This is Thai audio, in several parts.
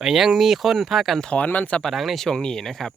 ก็ยังมีคนพากันถอนมันสับปะหลังในช่วงนี้นะครับ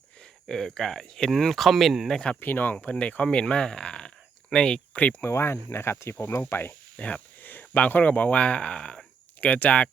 เออก็เห็นคอมเมนต์นะครับพี่น้องเพิ่นได้คอมเมนต์มาในคลิปเมื่อวานนะครับ ที่ผมลงไปนะครับ บางคนก็บอกว่าเกิดจาก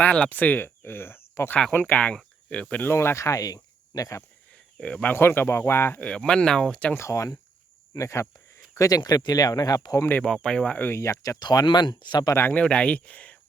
ร้านรับซื้อเออพอขาคนกลางเออเป็นลงราคาเองนะครับเออบางคนก็บอกว่าเออมันเนาจังถอนนะครับคือจังคลิปที่แล้วนะครับ ผมได้บอกไปว่าเอออยากจะถอนมันสับปะหลังแนวใด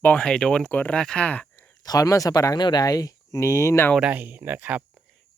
บ่ให้โดนกดราคา ถอนมันสับปะหลังแนวใดหนีเนาได้นะครับ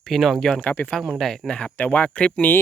พี่น้องย้อนกลับไปฟังเมืองได้นะครับ แต่ว่าคลิปนี้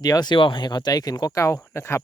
เดี๋ยวสิวให้เข้าใจขึ้นก็เก่านะครับ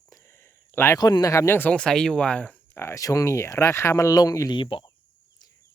หลายคนนะครับยังสงสัยอยู่ว่าอ่าช่วงนี้ราคามันลงอีหลีบอก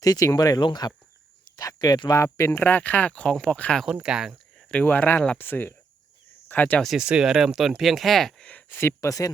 ที่จริงบ่ได้ลงครับ ถ้าเกิดว่าเป็นราคาของพ่อค้าคนกลาง หรือว่าร้านรับซื้อข้าเจ้าสิซื้อเริ่มต้นเพียงแค่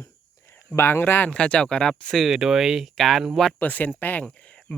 10%บางร้านข้าเจ้าก็รับซื้อโดยการวัดเปอร์เซ็นต์แป้ง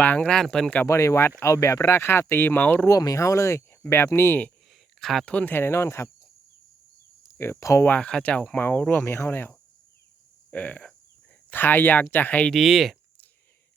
บางร้านเพิ่นกับบริวัดเอาแบบราคาตีเหมาร่วมให้เฮาเลย แบบนี้ขาดทุนแท้แน่นอนครับ เออเพราะว่าข้าเจ้าเหมาร่วมให้เฮาแล้ว เออถ้าอยากจะให้ดี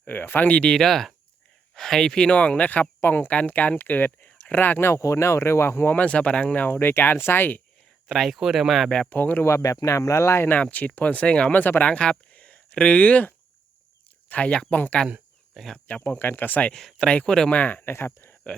เออฟังดีๆเด้อให้พี่น้องนะครับ ป้องกันการเกิดรากเน่าโคนเน่าหรือว่าหัวมันสับปะรังเน่าโดยการใส่ไตรโคเดอร์มาแบบผงหรือว่าแบบน้ำละลายน้ำฉีดพ่นใส่เหงามันสับปะรังครับ หรือถ้าอยากป้องกัน นะครับอยากป้องกันก็ใส่ไตรโคเดอร์มานะครับ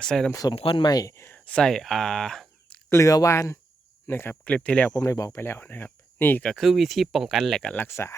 ใส่น้ำสมควันไหม่ใส่เกลือว่านนะครับคลิปที่แล้วผมได้บอกไปแล้วนะครับ นี่ก็คือวิธีป้องกันและก็รักษา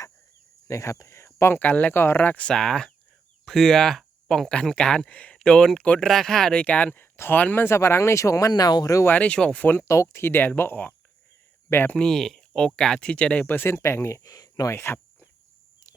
นะครับ ป้องกันและก็รักษาเพื่อป้องกันการโดนกดราคาโดยการถอนมันสับปะหลังในช่วงมันเนาหรือว่าในช่วงฝนตกที่แดดบ่ออก แบบนี้โอกาสที่จะได้เปอร์เซ็นต์แปลงนี่หน่อยครับ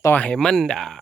ต่อให้มันอ่า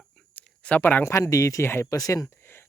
สับปะหลังพันธุ์ดีที่ให้เปอร์เซ็นต์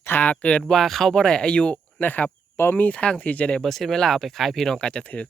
ถ้าเกิดว่าเขาบ่ได้อายุนะครับบ่มีทางที่จะได้เปอร์เซ็นต์เวลาเอาไปขายพี่น้องก็จะถือ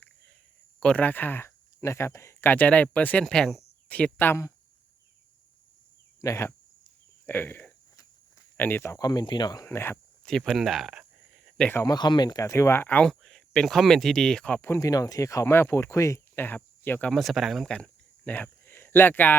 กดราคานะครับก็จะได้เปอร์เซ็นต์แพงที่ต่ำนะครับเอออันนี้ตอบคอมเมนต์พี่น้องนะครับ ที่เพิ่นด่าได้เขามาคอมเมนต์ก็ถือว่าเอาเป็นคอมเมนต์ที่ดีขอบคุณพี่น้องที่เขามาพูดคุยนะครับ เกี่ยวกับมันสับปะหลังน้ำกันนะครับ และกา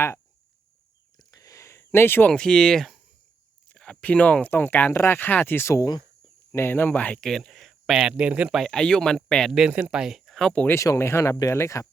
ในช่วงที่ พี่น้องต้องการราคาที่สูง แนะนำว่าให้เกิน 8 เดือนขึ้นไป อายุมัน 8 เดือนขึ้นไปเฮาปลูกในช่วงในเฮานับเดือนเลยครับ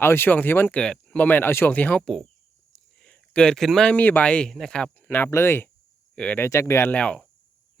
เอาช่วงที่มันเกิดบ่แม่นเอาช่วงที่เฮาปลูก เกิดขึ้นมามีใบนะครับ นับเลยเออได้จักเดือนแล้ว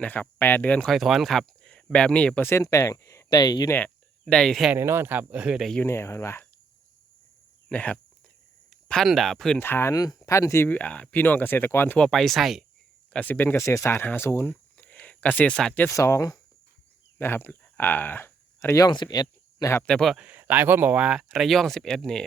นะครับ8เดือนค่อยถอนครับ แบบนี้เปอร์เซ็นต์แป้งได้อยู่แน่ได้แท้แน่นอนครับเออได้อยู่แน่พิ่นว่านะครับ พันธุ์พื้นฐานพันธุ์ที่พี่น้องเกษตรกรทั่วไปใส่ ก็สิเป็นเกษตรศาสตร์หาศูนย์เกษตรศาสตร์เจ็ดสองนะครับอ่าระยองสิบเอ็ดนะครับ แต่เพื่อหลายคนบอกว่าระยองสิบเอ็ดนี่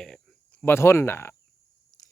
บ่ทนอะ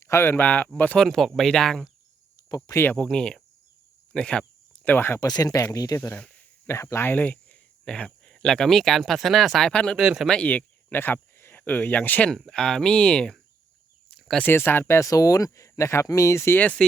เขาเอ่นว่าบ่ทนพวกใบด่างพวกเพลี้ยพวกนี้นะครับ แต่ว่าหากเปอร์เซ็นต์แปลงดีด้ตัวนั้นนะครับหลายเลยนะครับ แล้วก็มีการพัฒนาสายพันธุ์อื่นๆขึ้นมาอีกนะครับเอออย่างเช่นอ่ามีเกษตรศาสตร์80นะครับมี CSC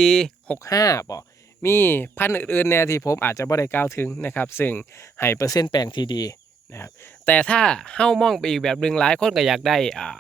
65บอก มีพันธุ์อื่นๆเนี่ยที่ผมอาจจะไม่ได้กล่าวถึงนะครับซึ่งให้เปอร์เซ็นต์แปลงที่ดีนะครับแต่ถ้าเฮ้ามองไปอีกแบบหนึ่งหลายคนก็อยากได้อ่า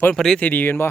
ผลผลิตที่ดีเป็นบ่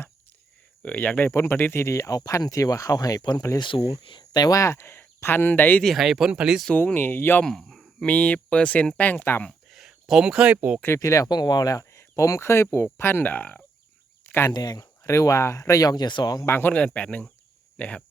เอออยากได้ผลผลิตที่ดีเอาพันธุ์ที่ว่าเข้าให้ผลผลิตสูง แต่ว่าพันธุ์ใดที่ให้ผลผลิตสูงนี่ย่อมมีเปอร์เซ็นต์แป้งต่ำผมเคยปลูกคลิปที่แล้วผมก็เว่าแล้ว ผมเคยปลูกพันธุ์การแดงหรือว่าระยองเจ็ดสองบางคนเกินแปดหนึ่งนะครับ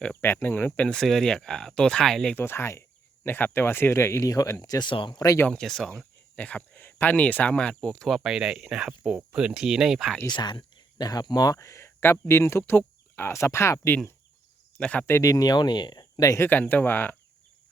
เออแปดหนึ่งนั้นเป็นเสือเรียกอ่าตัวไทยเลขตัวไทยนะครับ แต่ว่าเสือเรียกอีลีเขาเอิ่นเจ็ดสองระยองเจ็ดสองนะครับพันธุ์นี้สามารถปลูกทั่วไปได้นะครับ ปลูกพื้นที่ในภาคอีสานนะครับ เหมาะกับดินทุกๆสภาพดินนะครับ แต่ดินเหนียวนี่ได้คือกันแต่ว่า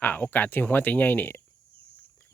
อ่าโอกาสที่หัวจะใหญ่นี่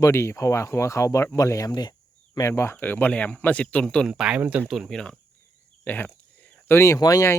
บ่ดีเพราะว่าหัวเขาบ่บ่แหลมเด้แม่นบ่เออบ่แหลมมันสิตุนตุนปลายมันตุนตุนพี่น้องนะครับ ตัวนี้หัวใหญ่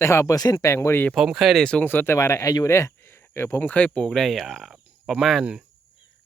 แต่ว่าเปอร์เซ็นต์แปลงบ่ดี ผมเคยได้สูงสุดแต่ว่าได้อายุเด้เออผมเคยปลูกได้ประมาณ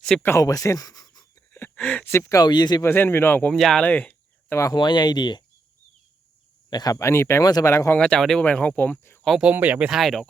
สิบเก้าเปอร์เซ็นต์สิบเก้ายี่สิบเปอร์เซ็นต์พี่น้องผมยาเลย แต่ว่าหัวใหญ่ดีนะครับอันนี้แปลงมันสำปะหลังของเขาเจ้าได้บ่แม่นของผม ของผมไม่อยากไปถ่ายดอก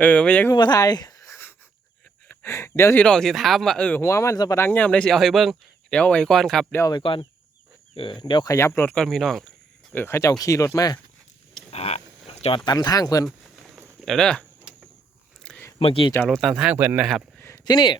เออไม่อยากคือมาถ่ายเดี๋ยวสิดอกสิถามว่าเออหัวมันสปะหลังย่ำได้สิเอาให้เบิ่งเดี๋ยวเอาไว้ก่อนครับเดี๋ยวเอาไว้ก่อนเออเดี๋ยวขยับรถก่อนพี่น้อง ออเขาเจ้าขี่รถมาอ่าจอดตันทางเพิ่นเดี๋ยวเด้อเมื่อกี้จอดรถตันทางเพิ่นนะครับ ที่นี่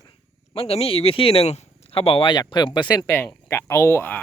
มันก็มีอีกวิธีหนึ่งเขาบอกว่าอยากเพิ่มเปอร์เซ็นต์แป้งก็เอาอ่า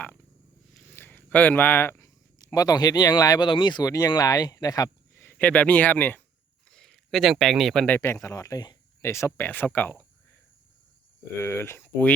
เขาเอินว่าบ่ต้องเฮ็ดอหยังหลายบ่ต้องมีสูตรอหยังหลายนะครับเฮ็ดแบบนี้ครับนี่ก็จังแปลงนี่เพิ่นได้แป้งตลอดเลยได้ซบแปดซบเก่าเออปุ๋ย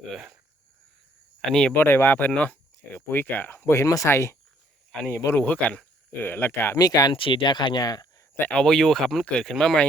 เอออันนี้บ่ได้ว่าเพิ่นเนาะเออปุ๋ยก็บ่เห็นมาใส่ อันนี้บ่รู้คือกัน เออแล้วก็มีการฉีดยาฆ่าหญ้าแต่เอาบ่อยู่ครับมันเกิดขึ้นมาใหม่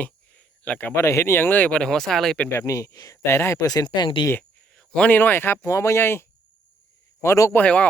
แล้วก็บ่ได้เฮ็ดอหยังเลยบ่ได้หัวซาเลยเป็นแบบนี้ แต่ได้เปอร์เซ็นต์แป้งดี หัวนี่น้อยครับ หัวบ่ใหญ่หัวดกบ่ให้เว้า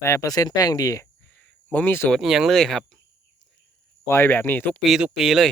แต่เปอร์เซ็นต์แป้งดีบ่มีสูตรอีหยังเลยครับปล่อยแบบนี้ทุกปีทุกปีเลย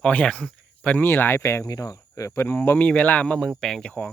พอหยังเพิ่นมีหลายแปลงพี่น้องเออเพิ่นบ่มีเวลามาเมืองแปลงเจ้าของ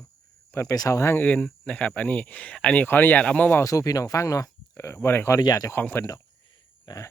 เพิ่นไปเซาทางอื่นนะครับ อันนี้ อันนี้ขออนุญาตเอามาเว้าสู่พี่น้องฟังเนาะ เออบ่ได้ขออนุญาตเจ้าของเพิ่นดอกนะ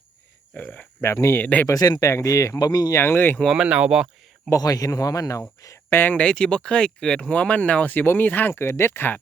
เออแบบนี้ได้เปอร์เซ็นต์แป้งดีบ่มีหยังเลย หัวมันเน่าบ่บ่ค่อยเห็นหัวมันเน่าแปลงใดที่บ่เคยเกิดหัวมันเน่าสิบ่มีทางเกิดเด็ดขาด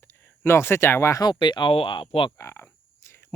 นอกจากว่าเฮาไปเอาพวก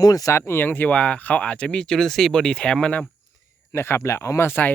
มูลสัตว์อีหยังที่ว่าเขาอาจจะมีจุลินทรีย์บ่ดีแถมมานำนะครับแล้วเอามาใส่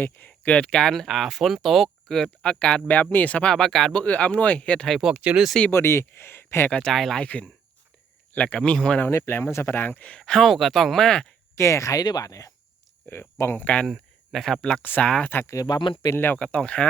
เกิดการอ่าฝนตก เกิดอากาศแบบนี้สภาพอากาศบ่เอื้ออำนวยเฮ็ดให้พวกจุลินทรีย์บ่ดีแพร่กระจายหลายขึ้น แล้วก็มีหัวเนาในแปลงมันสำปะหลังเฮาก็ต้องมาแก้ไขได้บาดเนี่ยป้องกันนะครับรักษาถ้าเกิดว่ามันเป็นแล้วก็ต้องหา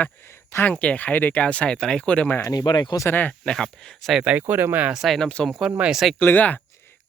ทางแก้ไขโดยการใส่ไตรโคเดอร์มา อันนี้บ่ได้โฆษณานะครับใส่ไตรโคเดอร์มาใส่น้ำส้มข้นไม้ใส่เกลือ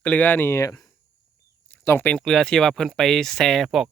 เกลือนี่ต้องเป็นเกลือที่ว่าเพิ่นไปแซ่พวก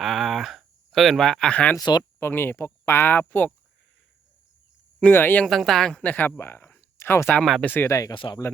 อ่าเขาเรียกว่าอาหารสดพวกนี้พวกปลาพวกเนื้ออหยังต่างๆนะครับเฮาสามารถไปซื้อได้กระสอบละ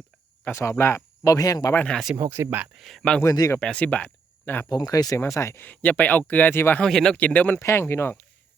ระสอบละบ่แพงประมาณ50 60บบาท บางพื้นที่ก็80บบาทนะผมเคยซื้อมาใส่ อย่าไปเอาเกลือที่ว่าเฮาเห็นเอากินเด้อมันแพงพี่น้อง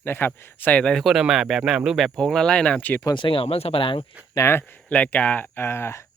นะครับใส่ไตรโคเดอร์มาแบบน้ำรูปแบบผงละลายน้ำฉีดพ่นใส่เหงามันสับปะหลังนะและกา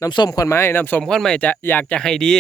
น้ำส้มควันไม้น้ำส้มควันไม้จะอยากจะให้ดี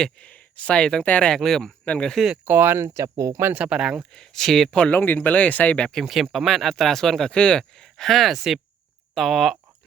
ใส่ตั้งแต่แรกเริ่ม นั่นก็คือก่อนจะปลูกมันสับปะหลัง ฉีดพ่นลงดินไปเลยใส่แบบเข้มๆประมาณอัตราส่วนก็คือ 50 ต่อ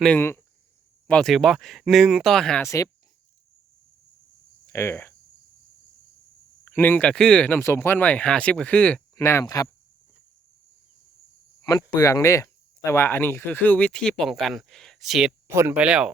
1บอกถือบ่หนึ่งต่อหาสิบ เออหนึ่งก็คือน้ำสมควันไม้หาสิบก็คือน้ำครับ มันเปลืองเด้แต่ว่าอันนี้คือคือวิธีป้องกันฉีดพ่นไปแล้ว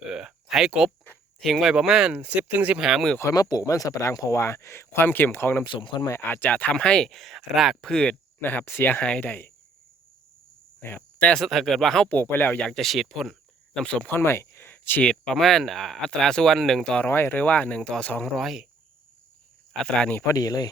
เออไถกบทิ้งไว้ประมาณสิบถึงสิบหามือคอยมาปลูกมันสับปะรังเพราะว่าความเข้มของน้ำสมข้นใหม่อาจจะทำให้รากพืชนะครับ เสียหายได้นะครับแต่ถ้าเกิดว่าเขาปลูกไปแล้วอยากจะฉีดพ่นน้ำสมข้นใหม่ ฉีดประมาณอัตราส่วนหนึ่งต่อร้อยหรือว่าหนึ่งต่อสองร้อยอัตรานี้พอดีเลย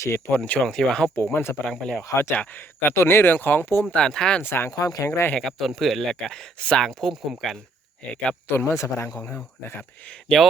ฉีดพ่นช่วงที่ว่าเขาปลูกมันสับปะรังไปแล้ว เขาจะกระตุ้นในเรื่องของภูมิต้านทานสร้างความแข็งแรงให้กับต้นพืชและก็สร้างภูมิคุ้มกันให้กับต้นมันสับปะรังของเขานะครับ เดี๋ยว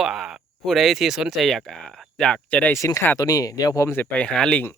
ผู้ใดที่สนใจอยากอ่าอยากจะได้สินค้าตัวนี้ เดี๋ยวผมจะไปหาลิงก์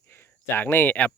จากในแอป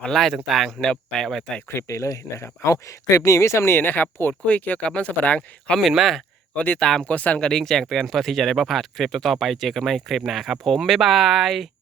ออนไลน์ต่างๆแนวแปะไว้ใต้คลิปได้เลยนะครับ เอาคลิปนี้มิสำนีนะครับพูดคุยเกี่ยวกับมันสัปะรังคอมเมนต์มากดติดตามกดสั่นกระดิ่งแจ้งเตือนเพื่อที่จะได้ประพลาดคลิปต่อๆไปเจอกันใหม่คลิปหน้าครับผมบ๊ายบาย